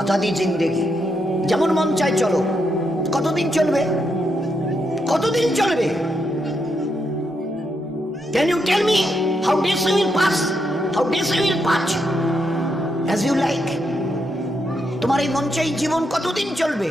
আজাদি জিন্দেগি। যেমন মন চায় চলো। কতদিন চলবে? কতদিন চলবে? Can you tell me how days you will pass how days you will pass as you like তোমার এই মন চাই জীবন কতদিন চলবে?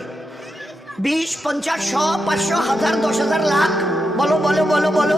বিশ, পঞ্চাশ, শ, পাঁচশো, হাজার, দশ হাজার লাখ। বলো বলো বলো বলো।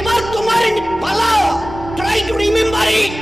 এবার তোমার পালা। Try to remember it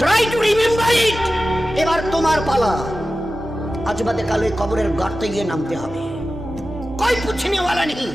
try to remember it এবার তোমার পালা। আজ বাদে কাল ওই কবরের গর্তে গিয়ে নামতে হবে। কই পুছনেওয়ালা নেই?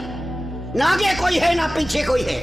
না গে কই হে, না পিছে কই হে।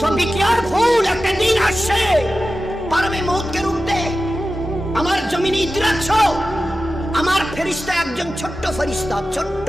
সব কি আর ফুল একটা দিন আসছে। পারবে মৌতকে রুখতে? আমার জমিনে ইতিরাচ্ছ আমার ফেরিস্তা একজন ছোট্ট ফেরিস্তা, ছোট্ট।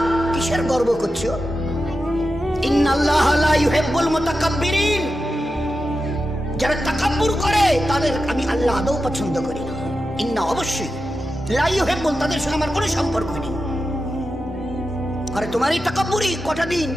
কিসের গর্ব করছ? যারা তাকাব্বুর করে, তাদের আমি আল্লাহ আদৌ পছন্দ করি না। ইন্না অবশ্যই তাদের সঙ্গে আমার কোনো সম্পর্ক নেই। আরে তোমার এই তাকাব্বুরি কটা দিন?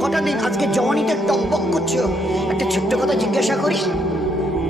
কটা দিন? আজকে জওয়ানিতে টকবক করছ। একটা ছোট্ট কথা জিজ্ঞাসা করি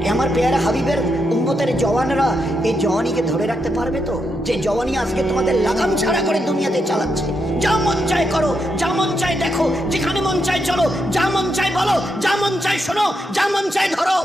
আমার পেয়ারা হাবিবের উম্মতের জওয়ানরা এই জওয়ানিকে ধরে রাখতে পারবে তো? যে জওয়ানি আজকে তোমাদের লাগাম ছাড়া করে দুনিয়াতে চালাচ্ছে। যা মন চায় করো, যা মন চায় দেখো, যেখানে মন চায় চলো, যা মন চায় বলো, যা মন চায় শোনো, যা মন চায় ধরো।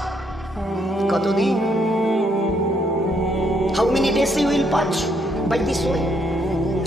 কতদিন? How many days you will pass by this way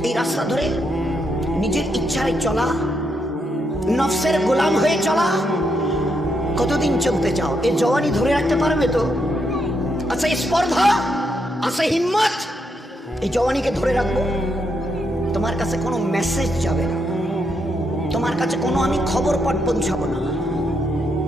এই রাস্তা ধরে নিজের ইচ্ছায় চলা, নফসের গোলাম হয়ে চলা, কতদিন চলতে চাও? এ জওয়ানি ধরে রাখতে পারবে তো? আচ্ছা স্পর্ধা, আছে হিম্মত, এই জওয়ানিকে ধরে রাখব। তোমার কাছে কোনো মেসেজ যাবে না। তোমার কাছে কোনো আমি খবর পট পৌঁছাবো না।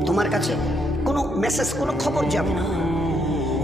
তোমার কাছে কোনো মেসেজ কোনো খবর যাবে না।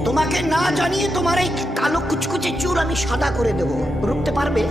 তোমাকে না জানিয়ে তোমার এই কালো কুচকুচে চুল আমি সাদা করে দেব। রুখতে পারবে?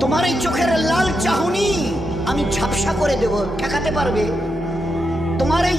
তোমার এই চোখের লাল চাহনি আমি ঝাপসা করে দেব। ঠেকাতে পারবে? তোমার এই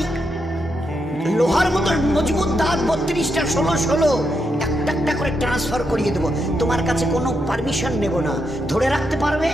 লোহার মতো মজবুত দাঁত বত্রিশটা, ষোলো ষোলো একটা একটা করে ট্রান্সফার করিয়ে দেবো। তোমার কাছে কোনো পারমিশন নেব না। ধরে রাখতে পারবে?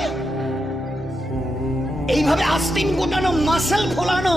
এইভাবে আস্তিন গোটানো মাসেল ফোলানো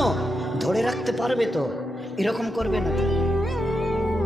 ধরে রাখতে পারবে তো? এরকম করবে না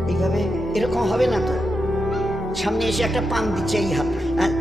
এইভাবে এরকম হবে না তো। সামনে এসে একটা পান দিচ্ছে এই হাত।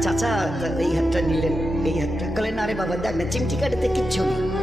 চাচা, এই হাতটা নিলেন, এই হাতটা। কলেন, আরে বাবা, দেখ না, চিমটি কাটাতে কিচ্ছু নেই।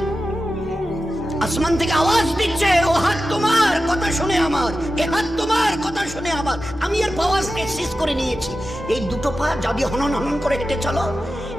আসমান থেকে আওয়াজ দিচ্ছে, ও হাত তোমার, কথা শুনে আমার, এ হাত তোমার, কথা শুনে আমার। আমি এর পাওয়াজ শেষ করে নিয়েছি। এই দুটো পা যদি হনন হনন করে হেঁটে চলো,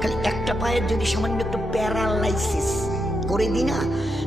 খালি একটা পায়ের যদি সামান্য একটু প্যারালাইসিস করে দিই না,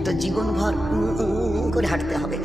তো জীবনভর করে হাঁটতে হবে।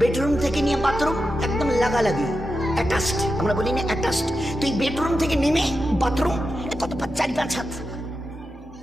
বেডরুম থেকে নিয়ে বাথরুম একদম লাগালাগি। অ্যাটাচড, আমরা বলি না অ্যাটাচড। তুই বেডরুম থেকে নেমে বাথরুম কত পাঁচ চারি পাঁচ হাত।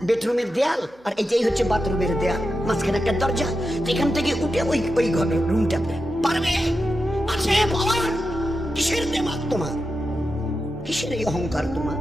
বেডরুমের দেয়াল, আর এই যেই হচ্ছে বাথরুমের দেয়াল। মাঝখানে একটা দরজা এখান থেকে উঠে ওই ওই ঘর রুমটাতে পারবে? আছে পাওয়ার কিসের দেমাগ তোমার? কিসের এই অহংকার তোমার?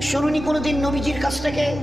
শুনুনি কোনোদিন নবীজির কাছ থেকে?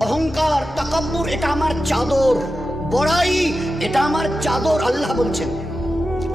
অহংকার, তাকাব্বুর, এটা আমার চাদর। বড়াই, এটা আমার চাদর, আল্লাহ বলছেন।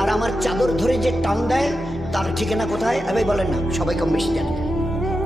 আর আমার চাদর ধরে যে টান দেয়, তার ঠিকানা কোথায়? এবার বলেন না, সবাই কম বেশি জানে।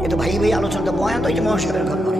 এ তো ভাই ভাই আলোচনা বয়ান, তো এই যে মহাসাগরের ঘর করে।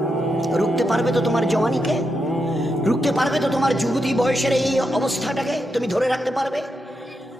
পারবে তো তোমার জওয়ানিকে? রুখতে পারবে তো তোমার যুবতী বয়সের এই অবস্থাটাকে তুমি ধরে রাখতে পারবে?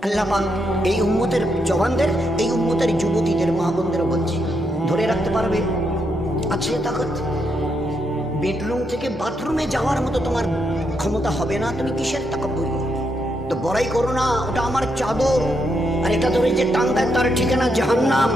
আল্লাহ পাক এই উম্মতের জওয়ানদের, এই উম্মতের যুবতীদের, মা বোনদেরও বলছি, ধরে রাখতে পারবে। আছে তাকত, বেডরুম থেকে বাথরুমে যাওয়ার মতো তোমার ক্ষমতা হবে না? তুমি কিসের তাকব্বুর? তো বড়াই করো না, ওটা আমার চাদর। আর এটা ধরে যে টান দেয় তার ঠিকানা জাহান্নাম।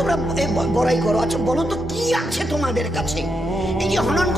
তোমরা বড়াই করো। আচ্ছা বলো তো, কি আছে তোমাদের কাছে? এই যে হনন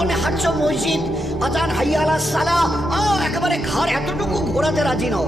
মসজিদ, আজান হাইয়ালা সালা ও একেবারে ঘর এতটুকু ঘোরাতে রাজি নও।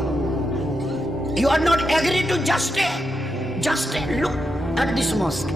You are not to just a just a look this mosque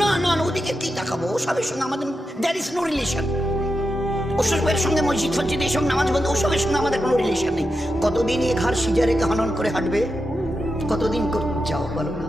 না না ওদিকে কি দেখাবো? ওসবের সঙ্গে আমাদের দ্যার ইজ নো রিলেশন ওসবের সঙ্গে মসজিদ ফসজিদ এইসব নামাজ বন্ধ ওসবের সঙ্গে আমাদের কোনো রিলেশন নেই। কতদিন এই ঘর সিজা রেখে হনন করে হাঁটবে? কতদিন যাও, বলো না।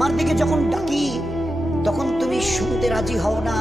আমার দিকে যখন ডাকি, তখন তুমি শুনতে রাজি হও না।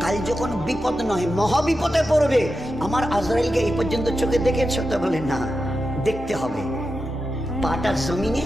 কাল যখন বিপদ নয়, মহাবিপদে পড়বে। আমার আজরাইলকে এই পর্যন্ত চোখে দেখেছ তো? বলে, না, দেখতে হবে। পাটা জমিনে,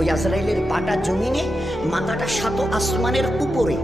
ওই আজরাইলের পাটা জমিনে, মাথাটা সাত আসমানের উপরে।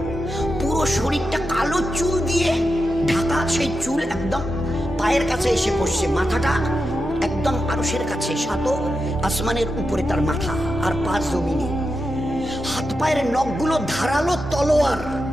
পুরো শরীরটা কালো চুল দিয়ে ঢাকা, সেই চুল একদম পায়ের কাছে এসে পড়ছে। মাথাটা একদম আরসের কাছে, সাত আসমানের উপরে তার মাথা আর পা জমিনে। পায়ের নখগুলো ধারালো তলোয়ার।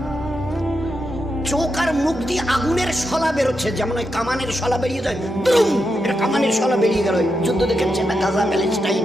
চোখ আর মুখ দিয়ে আগুনের শলা বেরোচ্ছে, যেমন ওই কামানের শলা বেরিয়ে যায়, দ্রুম! এটা কামানের শলা বেরিয়ে গেল যুদ্ধ দেখেছেন না গাজা প্যালেস্টাইন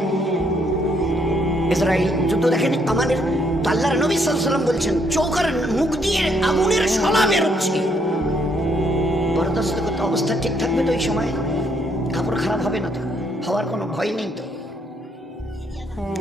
ইসরায়েল যুদ্ধ দেখেন, কামানের আল্লাহর নবী সাল্লাম বলছেন, চোখ আর মুখ দিয়ে আগুনের শলা বেরোচ্ছে। বরদাস্ত করতে অবস্থা ঠিক থাকবে তো এই সময়? কাপড় খারাপ হবে না তো? হওয়ার কোনো ভয় নেই তো?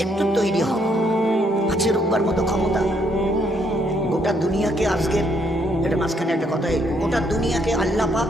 একটু তৈরি হও। আছে রোববার মতো ক্ষমতা। গোটা দুনিয়াকে আজকের, এটা মাঝখানে একটা কথা গোটা দুনিয়াকে আল্লাহ পাক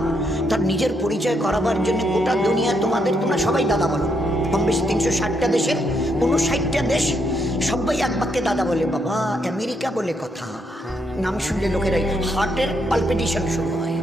তার নিজের পরিচয় করাবার জন্য গোটা দুনিয়া তোমাদের, তোমরা সবাই দাদা বলো। কম বেশি তিনশো ষাটটা দেশের, উনষাটটা দেশ সবাই এক বাক্যে দাদা বলে, বাবা, আমেরিকা বলে কথা। নাম শুনলে লোকেরাই, হার্টের পালপিটেশন শুরু হয়।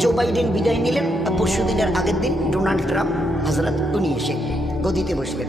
জো বাইডেন বিদায় নিলেন পরশু দিনের আগের দিন ডোনাল্ড ট্রাম্প হজরত উনি এসে গদিতে বসলেন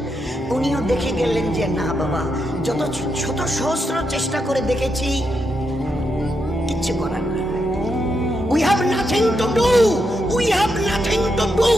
উনিও দেখে গেলেন যে, না বাবা, যত শত সহস্র চেষ্টা করে দেখেছি, কিচ্ছু করার নেই। We have nothing to do we have nothing to do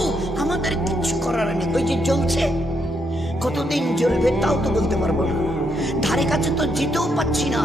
আমাদের কিচ্ছু করার নেই। ওই যে জ্বলছে, কতদিন জ্বলবে তাও তো বলতে পারব না। ধারে কাছে তো যেতেও পাচ্ছি না।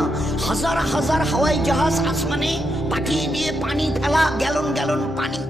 হাজার হাজার হাওয়াই জাহাজ আসমানে পাঠিয়ে দিয়ে পানি ফেলা, গ্যালন গ্যালন পানি।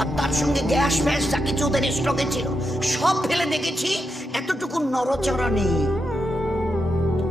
আর তার সঙ্গে গ্যাস ফ্যাস যা কিছু ওদের স্টকে ছিল, সব ফেলে দেখেছি, এতটুকু নরচড়া নেই।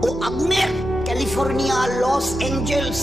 ও আগুনের ক্যালিফোর্নিয়া, লস এঞ্জেলস,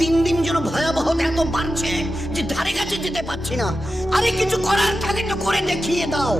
দিন দিন যেন ভয়াবহতা এত বাড়ছে যে ধারে কাছে যেতে পারছি না। আরে কিছু করার থাকে তো করে দেখিয়ে দাও।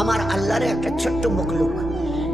আমার আল্লাহর একটা ছোট্ট মুখলুক,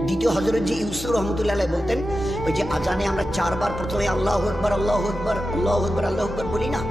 দ্বিতীয় হজরত যে ইউসুফ রহমতুল্লাহ বলতেন, ওই যে আজানে আমরা চারবার প্রথমে আল্লাহ আকবর আল্লাহ আকবর আল্লাহ আকবর আল্লাহ আকবর বলি না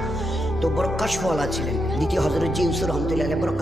তো বড় কাশফওয়ালা ছিলেন। দ্বিতীয় হজরত ইউসুফ রহমতুল্লাহ বড়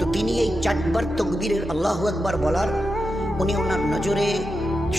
তো তিনি এই চারবার তকবীরের আল্লাহ আকবর বলার, উনি ওনার নজরে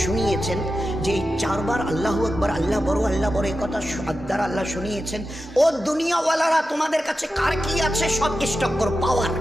শুনিয়েছেন যে চারবার আল্লাহ আকবর, আল্লাহ বড় আল্লাহ বড় এই কথা আদার আল্লাহ শুনিয়েছেন। ও দুনিয়াওয়ালারা, তোমাদের কাছে কার কি আছে? সব স্টক করো পাওয়ার।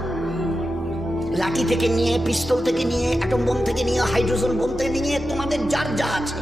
লাঠি থেকে নিয়ে, পিস্তল থেকে নিয়ে অ্যাটম বোম থেকে নিয়ে হাইড্রোজেন বোম থেকে নিয়ে তোমাদের যার যা আছে।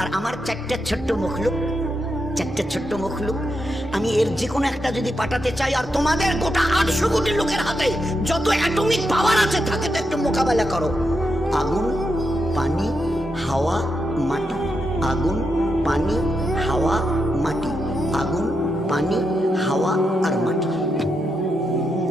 আর আমার চারটা ছোট্ট মুখলুক চারটে ছোট্ট মুখলুক আমি এর যে কোনো একটা যদি পাঠাতে চাই, আর তোমাদের গোটা আটশো কোটি লোকের হাতে যত অ্যাটমিক পাওয়ার আছে থাকে তো একটু মোকাবেলা করো। আগুন, পানি, হাওয়া, মাটি। আগুন, পানি, হাওয়া, মাটি। আগুন, পানি, হাওয়া আর মাটি।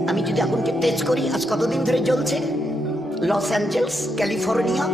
আমি যদি আগুনকে তেজ করি, আজ কতদিন ধরে জ্বলছে? Los Angeles, California.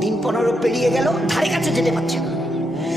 দিন পনেরো পেরিয়ে গেল, ধারে কাছে যেতে পারছে না।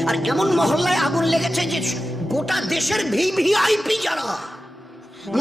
আর এমন মহল্লায় আগুন লেগেছে যে গোটা দেশের ভিভিআইপি যারা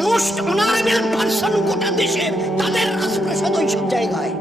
মোস্ট অনারেবল পার্সন গোটা দেশের তাদের রাজপ্রাসাদ ওইসব জায়গায়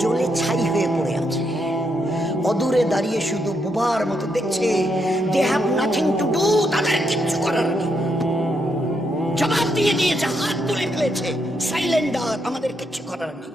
জ্বলে ছাই হয়ে পড়ে আছে। অদূরে দাঁড়িয়ে শুধু বোবার মতো দেখছে they have nothing to do তাদের কিচ্ছু করার নেই। জবাব দিয়ে দিয়েছে, হাত তুলে ফেলেছে সাইলেন্ডার আমাদের কিচ্ছু করার নেই।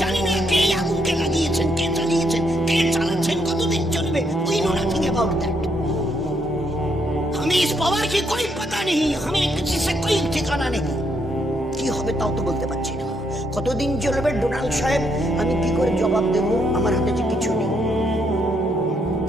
জানি না কে এই আগুনকে লাগিয়েছেন কে চালিয়েছেন কে চালাচ্ছেন কতদিন চলবে we know nothing about that हमें इस पावर की कोई पता नहीं हमें किसी से कोई ठिकाना नहीं কি হবে তাও তো বলতে পারছি না কতদিন চলবে ডোনাল্ড সাহেব আমি কি করে জবাব দেব আমার হাতে যে কিছু নেই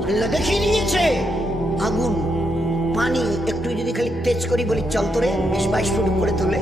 আল্লাহ দেখিয়ে দিয়েছে আগুন পানি একটু যদি খালি তেজ করি বলি চল তোরে বিশ বাইশ ফুট উপরে তুলে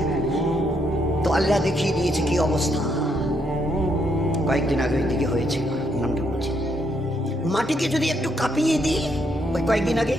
তো আল্লাহ দেখিয়ে দিয়েছে কি অবস্থা কয়েকদিন আগে দিকে হয়েছে নামটা বলছি। মাটিকে যদি একটু কাঁপিয়ে দিই, ওই কয়েকদিন আগে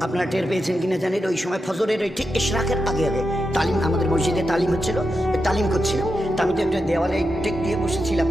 আপনারা টের পেয়েছেন কিনা জানেন, ওই সময় ফজরের ওই ঠিক ইশরাকের আগে আগে তালিম, আমাদের মসজিদে তালিম হচ্ছিল তালিম করছিলাম। তা আমি তো একটা দেওয়ালে টেক দিয়ে বসেছিলাম।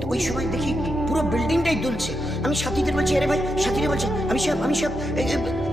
তো ওই সময় দেখি পুরো বিল্ডিংটাই দুলছে। আমি সাথীদের বলছি, আরে ভাই, সাথীরা বলছে, আমি সব আমি সব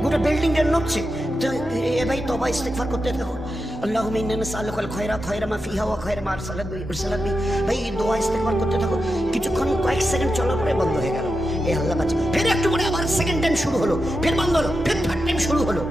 গোটা বিল্ডিংটা নড়ছে। তো এ- ভাই, তবা ইস্তেগফার করতে থাকো। আল্লাহ ইন্না নাসআলুকাল খায়রা খায়রা মা ফিহা ওয়া খায়রা মা আরসালাত বি আরসালাত বি, ভাই এই দোয়া ইস্তেগফার করতে থাকো। কিছুক্ষণ, কয়েক সেকেন্ড চলার পরে বন্ধ হয়ে গেল। এই আল্লাহ বাঁচে। ফের একটু পরে আবার সেকেন্ড টাইম শুরু হলো। ফের বন্ধ হলো। ফের থার্ড টাইম শুরু হলো।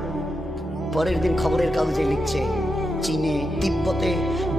পরের দিন খবরের কাগজে লিখছে, চীনে, তিব্বতে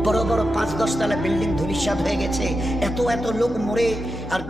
বড় বড় পাঁচ দশতলা বিল্ডিং ধূলিসাৎ হয়ে গেছে। এত এত লোক মরে, আর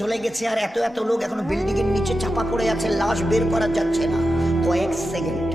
চলে গেছে, আর এত এত লোক এখন বিল্ডিং এর নিচে চাপা পড়ে আছে, লাশ বের করা যাচ্ছে না। কয়েক সেকেন্ড।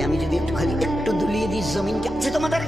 খালি আমি যদি একটু খালি একটু দুলিয়ে দিই জমিনকে, আছে তোমাদের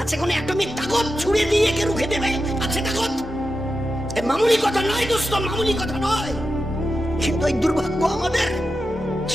আছে কোনো? অ্যাটমিক তাকত ছুড়ে দিয়ে একে রুখে দেবে। আছে তাকত এ মামুলি কথা নয় দোস্ত মামুলি কথা নয়। কিন্তু এই দুর্ভাগ্য আমাদের।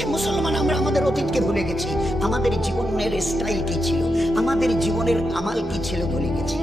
মুসলমান, আমরা আমাদের অতীতকে ভুলে গেছি। আমাদের জীবনের স্টাইল কি ছিল? আমাদের জীবনের আমাল কি ছিল ভুলে গেছি।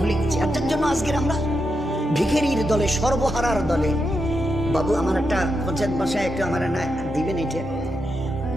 ভুলে গেছি। আর তার জন্য আজকের আমরা ভিখেরির দলে, সর্বহারার দলে। বাবু, আমার একটা পঞ্চায়েত বাসায় একটু আমার না দিবেন এটা?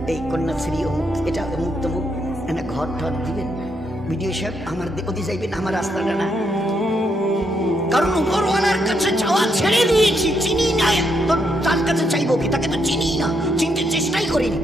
এই কন্যাশ্রী অমুক এটা অমুক তমুক একটা ঘর টর দিবেন ভিডিও সব আমার ওদি যাইবেন আমার রাস্তাটা না। কারণ উপরওয়ালার কাছে চাওয়া ছেড়ে দিয়েছি, চিনি না। তো তার কাছে চাইব কি? তাকে তো চিনি না। চিনতে চেষ্টাই করিনি।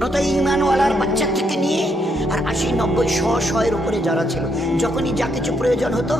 নত ইমানওয়ালার বাচ্চা থেকে নিয়ে আর আশি, নব্বই, শ শয়ের উপরে যারা ছিল, যখনই যা কিছু প্রয়োজন হতো,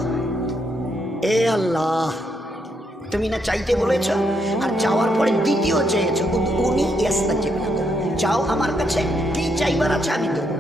এ আল্লাহ, তুমি না চাইতে বলেছ? আর চাওয়ার পরে দ্বিতীয় চেয়েছো কিন্তু উনি ইয়াস্তা চেপে চাও আমার কাছে। কি চাইবার আছে আমি দেবো।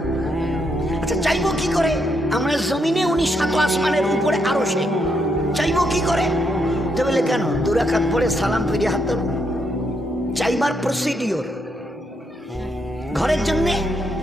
আচ্ছা চাইব কি করে? আমরা জমিনে উনি সাত আসমানের উপরে আরও সে। চাইব কি করে? তো বলে, কেন? দুরাখাত পরে সালাম ফিরিয়ে হাত ধরবো চাইবার প্রসিডিওর ঘরের জন্যে?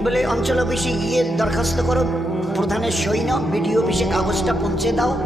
বলে, অঞ্চল অফিসে গিয়ে দরখাস্ত করো। প্রধানের সই নাও, বিডিও অফিসে কাগজটা পৌঁছে দাও।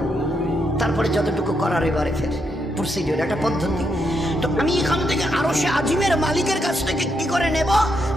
তারপরে যতটুকু করার এবারে ফের প্রসিডিওর একটা পদ্ধতি। তো আমি এখান থেকে আরও সে আজিমের মালিকের কাছ থেকে কি করে নেব?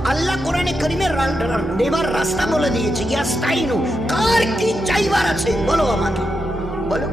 আল্লাহ কোরআনে করিমের রা- রা- নেবার রাস্তা বলে দিয়েছে ইয়াস্তাইনু কার কি চাইবার আছে? বলো আমাকে। বলো।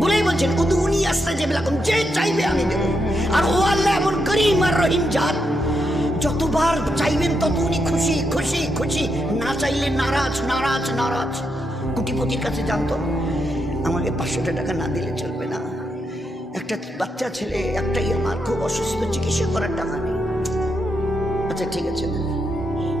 বলেই বলছেন, উদুনি আস্তে যে যে চাইবে আমি দেবো। আর ও আল্লাহ এমন করিম আর রহিম জাত। যতবার চাইবেন তত উনি খুশি খুশি খুশি। না চাইলে নারাজ নারাজ নারাজ। কুটিপতির কাছে জানতো, আমাকে পাঁচশোটা টাকা না দিলে চলবে। একটা বাচ্চা ছেলে, একটাই আমার খুব অসুস্থ, চিকিৎসা করার টাকা নেই। আচ্ছা ঠিক আছে।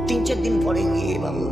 তিন, চার দিন পরে গিয়ে বাবু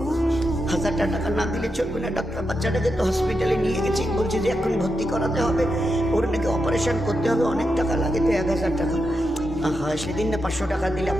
হাজারটা টাকা না দিলে চলবে না। ডাক্তার বাচ্চাটাকে তো হসপিটালে নিয়ে গেছি। বলছে যে এখন ভর্তি করাতে হবে। ওর নাকি অপারেশন করতে হবে, অনেক টাকা লাগে, তো এক হাজার টাকা। হয় সেদিন না পাঁচশো টাকা দিলাম।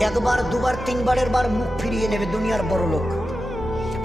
একবার, দুবার, তিনবারের বার মুখ ফিরিয়ে নেবে দুনিয়ার বড় লোক।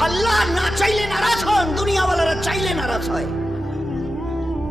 আল্লাহ না চাইলে নারাজ হন, দুনিয়াওয়ালারা চাইলে নারাজ হয়।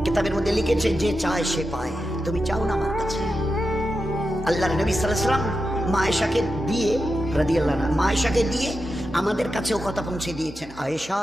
কিতাবের মধ্যে লিখেছে, যে চায় সে পায়। তুমি চাও না আমার কাছে? আল্লাহর নবী সাল্লাম মায়েশাকে দিয়ে রাদি আল্লাহ মায়েশাকে দিয়ে আমাদের কাছেও কথা পৌঁছে দিয়েছেন। আয়েশা,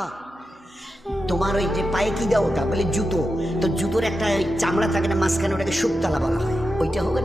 তোমার ওই যে পায়ে কি দাও ওটা, বলে জুতো, তো জুতোর একটা ওই চামড়া থাকে না, মাঝখানে ওটাকে সুপতলা বলা হয়। ওইটা হবে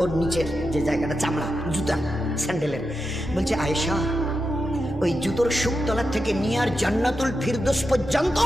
ওর নিচের যে জায়গাটা, চামড়া, জুতা, স্যান্ডেলের। বলছে, আয়েশা ওই জুতোর শুকতলার থেকে নিয়ে আর জান্নাতুল ফিরদোস পর্যন্ত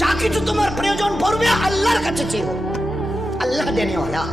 যা কিছু তোমার প্রয়োজন পড়বে আল্লাহর কাছে চেয়েও আল্লাহ দেনেওয়ালা।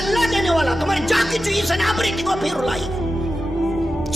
আল্লাহ দেনেওয়ালা, তোমার যা কিছু ইউর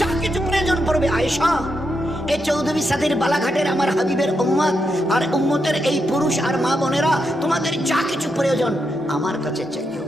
যা কিছু প্রয়োজন পড়বে আয়েশা। এই চৌধুরী সাথের বালাঘাটের আমার হাবিবের উম্মত আর উম্মতের এই পুরুষ আর মা বোনেরা, তোমাদের যা কিছু প্রয়োজন আমার কাছে চাইও।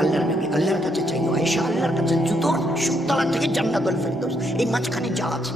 আল্লাহর নবী, আল্লাহর কাছে আয়েশা আল্লাহর কাছে জুতোর সুতলা থেকে জান্নাতুল ফেরদৌস এই মাঝখানে যা আছে।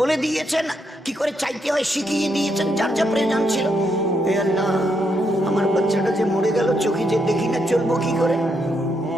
বলে দিয়েছেন, কি করে চাইতে হয় শিখিয়ে দিয়েছেন। যার যা প্রয়োজন ছিল। আমার বাচ্চাটা যে মরে গেল, চোখে যে দেখি না, চলবো কি করে?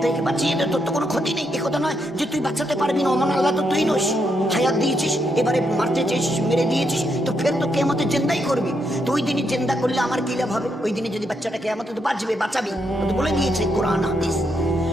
তাইকে বাঁচিয়ে দে, তোর তো কোনো ক্ষতি নেই। এ কথা নয় যে তুই বাঁচাতে পারবি না, অমন আল্লাহ তো তুই নোস। হায়াত দিয়েছিস, এবারে মারতে চেয়েছিস, মেরে দিয়েছিস, তো ফের তো কেমতে জেন্দাই করবি। তো ওই দিনই জেন্দা করলে আমার কি লাভ হবে? ওই দিনে যদি বাচ্চাটা কেমতে তো বাঁচবে, বাঁচাবি। তো বলে দিয়েছে কোরআন, হাদিস।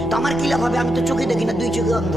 তো আমার কি লাভ হবে? আমি তো চোখে দেখি না, দুই চোখে অন্ধ।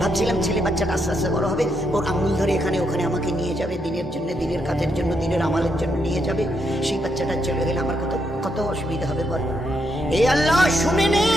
ভাবছিলাম ছেলে বাচ্চাটা আস্তে আস্তে বড় হবে, ওর আঙুল ধরে এখানে ওখানে আমাকে নিয়ে যাবে, দিনের জন্য, দিনের কাজের জন্য, দিনের আমালের জন্য নিয়ে যাবে। সেই বাচ্চাটা চলে গেলে আমার কত কত অসুবিধা হবে বল। এ আল্লাহ, শুনে নে!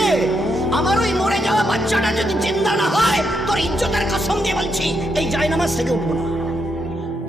আমার ওই মরে যাওয়া বাচ্চাটা যদি জিন্দা না হয়, তোর ইজ্জতের কসম দিয়ে বলছি, এই জায়নামাজ থেকে উঠবো না।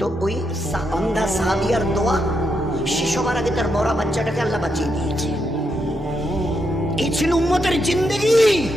তো ওই অন্ধা সাহাবিয়ার দোয়া হবার আগে তার মরা বাচ্চাটাকে আল্লাহ বাঁচিয়ে দিয়েছে। ছিল উম্মতের জিন্দগি।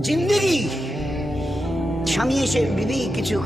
জিন্দগি। স্বামী এসে বিবি কিছু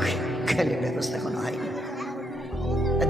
খেলে ব্যবস্থা কোনো হয়নি।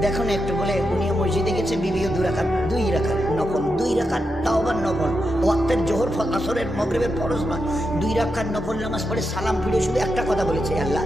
দেখো না একটু বলে, উনিও মসজিদে গেছে, বিবিও দু রাখাত দুই রাখাত নফল, দুই রাখাত তাও আবার নফল। ওয়াক্তের জোহর আসরের মগরেবের ফরজ নয়। দুই রাখাত নফল নামাজ পড়ে সালাম ফিরে শুধু একটা কথা বলেছে, আল্লাহ।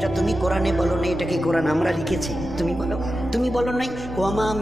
এটা তুমি কোরআনে বলো না এটাকে কোরআন আমরা লিখেছি? তুমি বলো। তুমি বলো নাই, ওয়ামা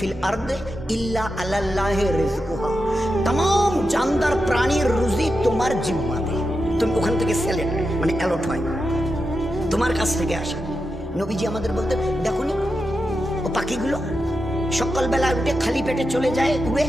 ফিল আর্দে ইল্লা আল্লাহ রেজকুহা। তমাম জানদার প্রাণীর রুজি তোমার জিম্মাতে। তুমি ওখান থেকে সেলেন মানে অ্যালট হয়। তোমার কাছ থেকে আসা। নবীজি আমাদের বলতেন, দেখো ও পাখিগুলো সকালবেলা উঠে খালি পেটে চলে যায়, উড়ে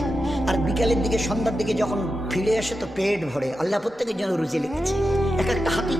আর বিকালের দিকে, সন্ধ্যার দিকে যখন ফিরে আসে তো পেট ভরে। আল্লাহ প্রত্যেকের জন্য রুজি লিখেছে। এক একটা হাতি,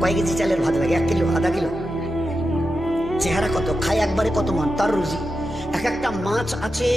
কয়েক কেজি চালের ভাত লাগে, এক কিলো, আধা কিলো। চেহারা কত, খায় একবারে কত মান, তার রুজি। এক একটা মাছ আছে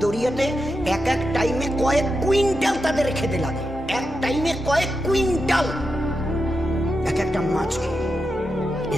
দরিয়াতে এক এক টাইমে কয়েক কুইন্টাল তাদের খেতে লাগে। এক টাইমে কয়েক কুইন্টাল। এক একটা মাছ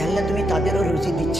আল্লাহ, তুমি তাদেরও রুজি দিচ্ছ।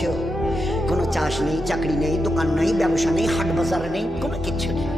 কোনো চাষ নেই, চাকরি নেই, দোকান নেই, ব্যবসা নেই, হাট বাজার নেই, কোনো কিচ্ছু নেই।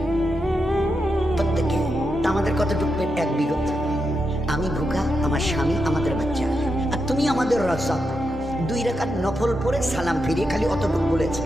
কতটুকু পেট? এক বিগত আমি ভুকা আমার স্বামী, আমাদের বাচ্চা। আর তুমি আমাদের রসক দুই রেখার নফল পরে সালাম ফিরিয়ে খালি অতটুক বলেছে।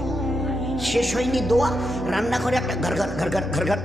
শেষ হয়নি দোয়া। রান্নাঘরে একটা ঘর ঘর ঘর ঘর ঘর ঘর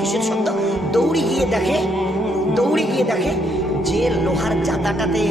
কিসের শব্দ? দৌড়ি গিয়ে দেখে, দৌড়ি গিয়ে দেখে যে লোহার জাতাটাতে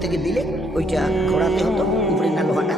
থেকে দিলে ওইটা ঘোরাতে হতো উপরে না লোহাটা।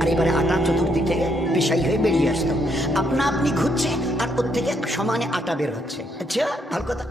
আর এবারে আটা চতুর্দিক থেকে পেশাই হয়ে বেরিয়ে আসতো। আপনা আপনি ঘুরছে আর ওর থেকে সমানে আটা বের হচ্ছে। আচ্ছা ভালো কথা।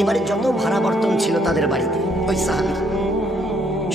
এবারে যত ভাড়া বর্তন ছিল তাদের বাড়িতে, ওই সাহাবি।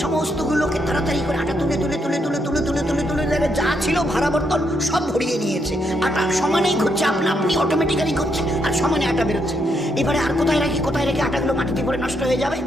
সমস্তগুলোকে তাড়াতাড়ি করে আটা তুলে তুলে তুলে তুলে তুলে তুলে তুলে তুলে তুলে, যা ছিল ভাড়া বর্তন সব ভরিয়ে নিয়েছে। আটা সমানেই ঘুরছে, আপনা আপনি অটোমেটিক্যালি ঘুরছে আর সমানে আটা বেরোচ্ছে। এবারে আর কোথায় রাখি, কোথায় রেখে, আটাগুলো মাটিতে পড়ে নষ্ট হয়ে যাবে।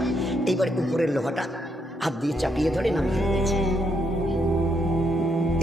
এইবারে উপরের লোহাটা হাত দিয়ে চাপিয়ে ধরে নামিয়ে দিয়েছে।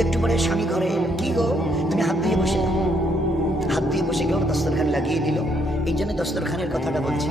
একটু পরে স্বামী ঘরে এলো। কি গো, তুমি হাত দিয়ে বসে হাত দিয়ে বসে গেল দস্তরখান লাগিয়ে দিল। এই জন্য দস্তরখানের কথাটা বলছি।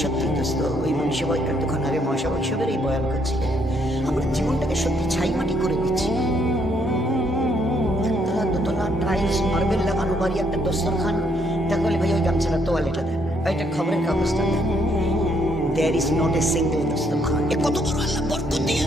সত্যি দোস্ত, ওই মনীষা বয় এতক্ষণ আগে মহাসা বৈশবের এই বয়ান করছিলেন। আমরা জীবনটাকে সত্যি ছাই মাটি করে দিচ্ছি। দোতলা, টাইলস, মার্বেল লাগানো বাড়ি, একটা দস্তরখান। বলে ভাই ওই গামছাটা তোয়ালেটা দেন। ওইটা খবরের কাগজটা দেন। There is not a single দস্তরখান এ কত বড় আল্লাহ বরকত দিয়ে।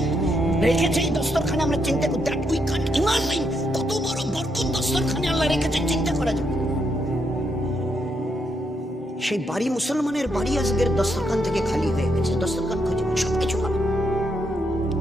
রেখেছে এই দস্তরখানে আমরা চিন্তা করি দ্যাট উই কান্ট ইমাজিন কত বড় বরকত দস্তরখানে আল্লাহ রেখেছে চিন্তা করা যাবে সেই বাড়ি মুসলমানের বাড়ি আজকের দস্তরখান থেকে খালি হয়ে গেছে দস্তরখান খুঁজে সব কিছু হবে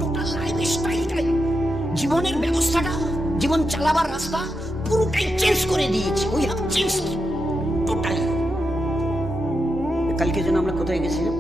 টোটাল লাইফ স্টাইলটাই জীবনের ব্যবস্থাটা জীবন চালাবার রাস্তা পুরোটাই চেঞ্জ করে দিয়েছে। উই হ্যাভ চেঞ্জ টোটালি কালকে যেন আমরা কোথায় গেছিলাম?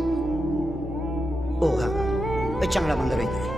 ওই চাংড়া বান্ধার ওইখানে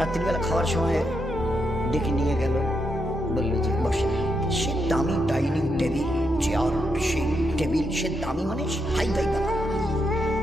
রাত্রিবেলা খাওয়ার সময় ডেকে নিয়ে গেল, বলল যে, বসে। সে দামি ডাইনিং টেবিল, চেয়ার সে টেবিল, সে দামি মানে হাই ফাই দাদা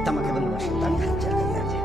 আমাকে বলল, বসে, দামি হাজার টাকা আছে।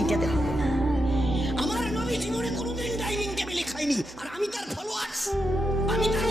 এইটাতে হবে আমার নবী জীবনে কোনোদিন ডাইনিং টেবিলে খাইনি। আর আমি তার ফল আমি তার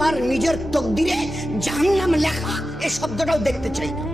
আমার নিজের তকদিরে জাহান্নাম লেখা এই শব্দটাও দেখতে চাই না।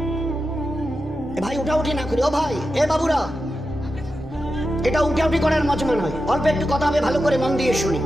এ ভাই, ওটা উঠি না করি। ও ভাই, এ বাবুরা, এটা উঠে উঠি করার মজমা নয়। অল্প একটু কথা হবে, ভালো করে মন দিয়ে শুনি।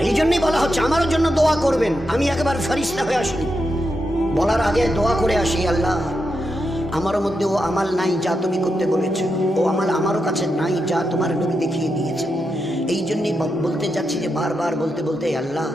এই জন্যই বলা হচ্ছে, আমারও জন্য দোয়া করবেন। আমি একেবারে ফারিস্তা হয়ে আসি। বলার আগে দোয়া করে আসি, আল্লাহ, আমারও মধ্যে ও আমাল নাই যা তুমি করতে বলেছ। ও আমাল আমারও কাছে নাই যা তোমার নবী দেখিয়ে দিয়েছে এই জন্যই বলতে চাচ্ছি যে বারবার বলতে বলতে আল্লাহ,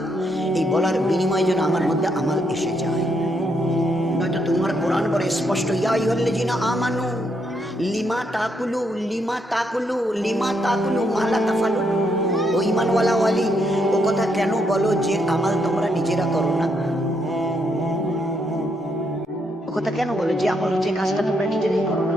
এই বলার বিনিময় যেন আমার মধ্যে আমাল এসে যায়। নয়তো তোমার কোরআন বলে স্পষ্ট, ইয়া ইউল্লাযিনা আমানু, লিমা তাকুলু লিমা তাকুলু লিমা তাকুলু মালা তাফালু। ও ইমানওয়ালা ওয়ালি, ও কথা কেন বলো যে আমাল তোমরা নিজেরা করো না? ও কথা কেন বলো যে আমল হচ্ছে কাজটা তোমরা নিজেরাই করো না?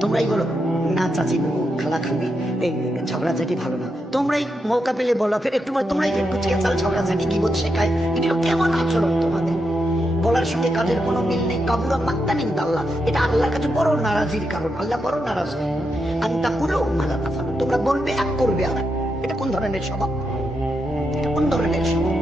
তোমরাই বলো, না চাচি খালা খাবি এই ঝগড়াঝাটি ভালো না। তোমরাই মৌকা পেলে বলো, ফের একটু তোমরাই কুচকে চাল ঝগড়াঝাটি কি বোধ শেখায়? এগুলো কেমন আচরণ তোমাদের? বলার সঙ্গে কাজের কোনো মিল নেই। কাবুরা মাত্তা নেই আল্লাহ এটা আল্লাহর কাছে বড় নারাজির কারণ। আল্লাহ বড় নারাজ। আন্তা মালা তাফালো তোমরা বলবে এক, করবে আর এটা কোন ধরনের স্বভাব? এটা কোন ধরনের স্বভাব?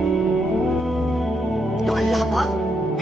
তো আল্লাহ পাক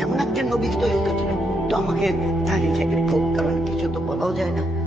এমন একটা নবী তৈরি করছিলেন। তো আমাকে দাঁড়িয়ে থেকে খুব কারণ কিছু তো বলাও যায় না।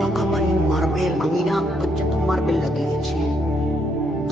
পাকাপানি মার্বেল আমি না পর্যন্ত মার্বেল লাগিয়েছি।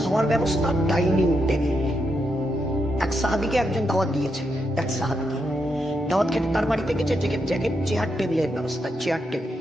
খাওয়ার ব্যবস্থা ডাইনিং টেবিল। এক সাহাবিকে একজন দাওয়াত দিয়েছে, এক সাহাবিকে। দাওয়াত খেতে তার বাড়িতে গেছে জ্যাকেট চেয়ার টেবিলের ব্যবস্থা, চেয়ার টেবিল।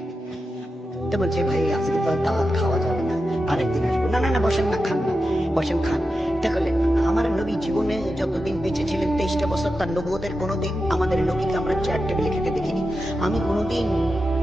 তো বলছে, ভাই, আজকে তো দাওয়াত খাওয়া যাবে না, আরেকদিন আসব। না না না, বসেন না, খান না বসেন, খান। দেখলে আমার নবী জীবনে যতদিন বেঁচে ছিলেন, তেইশটা বছর তার নবুয়তের কোনোদিন আমাদের নবীকে আমরা চেয়ার টেবিলে খেতে দেখিনি। আমি কোনোদিন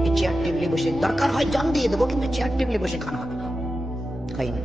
এই চেয়ার টেবিলে বসে, দরকার হয় জান দিয়ে দেবো, কিন্তু চেয়ার টেবিলে বসে খান হবে না। খাইনি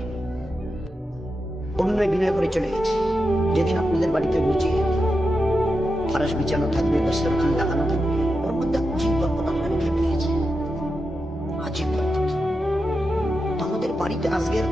অন্যয় বিনয় করে চলে গেছে। যেদিন আপনাদের বাড়িতে রুচি ফারাস বিছানো থাকবে, দস্তরখান লাগানো থাকবে, ওর মধ্যে দিয়েছে আজীব আমাদের বাড়িতে আজকের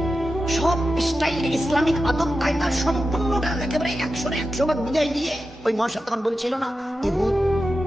সব স্টাইল ইসলামিক আদব কায়দা সম্পূর্ণটা একেবারে একশো একশো বুঝাই দিয়ে ওই মহাশয় তখন বলছিল না ইহুদ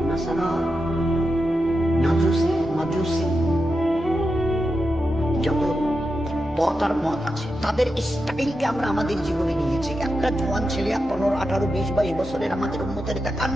নাসারা নাজুসি, মাজুসি। যত পথ আর মত আছে, তাদের স্টাইলকে আমরা আমাদের জীবনে নিয়েছি। একটা জোয়ান ছেলে পনেরো, আঠারো, বিশ, বাইশ বছরের আমাদের উন্নতের দেখান।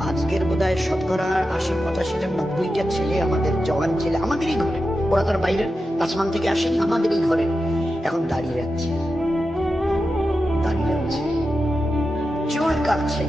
আজকের বোধ হয় শতকরা আশি পঁচাশিটা নব্বইটা ছেলে আমাদের জওয়ান ছেলে আমাদেরই ঘরে। ওরা তার বাইরের আসমান থেকে আসেনি, আমাদেরই ঘরে। এখন দাঁড়িয়ে যাচ্ছে দাঁড়িয়ে যাচ্ছে চুল কাটছে।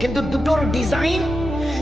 কিন্তু দুটোর ডিজাইন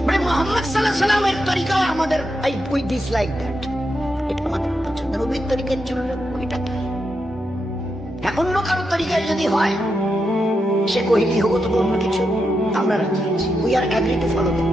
মানে মোহাম্মদ সাল্লাহ সাল্লামের তরিকা আমাদের আই উই ডিসলাইক দ্যাট এটা আমাদের পছন্দ নবীর তরিকার ওইটা কি এখন অন্য কারও তরিকায় যদি হয়, সে কহিলি হোক তো অন্য কিছু, আমরা রাজি আছি we are agree to follow them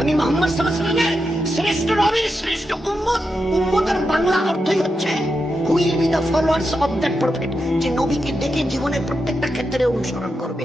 আমি মোহাম্মদ সাল্লাহ সাল্লামের শ্রেষ্ঠ নবীর শ্রেষ্ঠ উম্মত, উম্মতের বাংলা অর্থই হচ্ছে will be the followers of that prophet যে নবীকে দেখে জীবনের প্রত্যেকটা ক্ষেত্রে অনুসরণ করবে।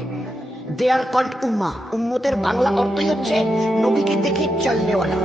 দে আর কল্ড উম্মা উম্মতের বাংলা অর্থই হচ্ছে নবীকে দেখে চলনেওয়ালা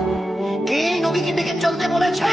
কে নবীকে দেখে চলতে বলেছে?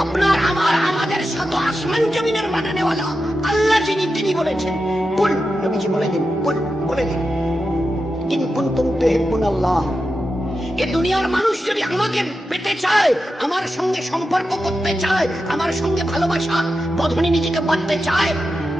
আপনার আমার, আমাদের শত আসমান জমিনের বানানেওয়ালা আল্লাহ যিনি, তিনি বলেছেন কোন নবীজি বলে দিন কোন বলে দিন। ইন কুনতুম তুহিব্বুন আল্লাহ। এ দুনিয়ার মানুষ যদি আমাকে পেতে চায়, আমার সঙ্গে সম্পর্ক করতে চায়, আমার সঙ্গে ভালোবাসা বধনী নিজেকে বাঁধতে চায়,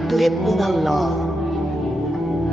তুহিব্বুন আল্লাহ।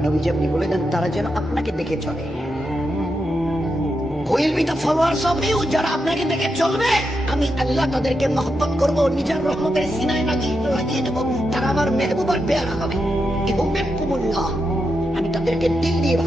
নবীজি আপনি বলে দেন তারা যেন আপনাকে দেখে চলে। যারা আপনাকে দেখে চলবে। আমি আল্লাহ তাদেরকে মহব্বত করব, নিজের রহমতের সিনায় দেবো। তারা আমার মেহবুবার হবে। আমি তাদেরকে দিল দিয়ে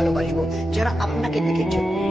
যারা আপনাকে দেখে চলবে।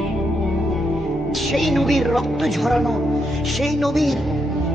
সেই নবীর রক্ত ঝরানো, সেই নবীর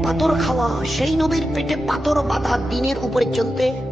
পাথর খাওয়া, সেই নবীর পেটে পাথর বাঁধা দিনের উপরে চলতে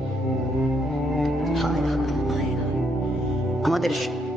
আমাদের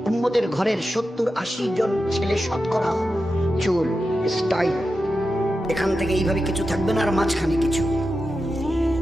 উম্মতের ঘরের সত্তর আশি জন ছেলে শতকরা। চুল স্টাইল এখান থেকে এইভাবে কিছু থাকবে না, আর মাঝখানে কিছু।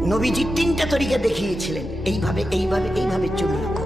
নবীজি তিনটা তরিকা দেখিয়েছিলেন। এইভাবে এইভাবে এইভাবে চুল রাখো।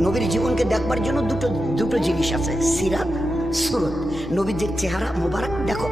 নবীর জীবনকে দেখবার জন্য দুটো দুটো জিনিস আছে, সিরাত, সুরত। নবীজির চেহারা মোবারক, দেখো।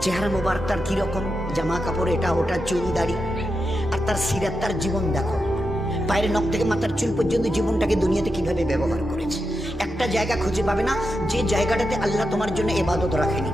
চেহারা মোবারক তার কীরকম জামা কাপড় এটা, ওটা, চুল, দাড়ি। আর তার সিরাত, তার জীবন, দেখো। পায়ের নখ থেকে মাথার চুল পর্যন্ত জীবনটাকে দুনিয়াতে কীভাবে ব্যবহার করেছে? একটা জায়গা খুঁজে পাবে না, যে জায়গাটাতে আল্লাহ তোমার জন্য এবাদত রাখেনি।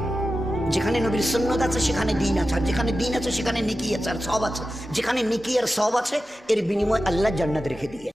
যেখানে নবীর সন্ন্যত আছে, সেখানে দিন আছে, আর যেখানে দিন আছে, সেখানে নিকি আছে, আর সব আছে। যেখানে নিকি আর সব আছে, এর বিনিময় আল্লাহ জান্নাত রেখে দিয়ে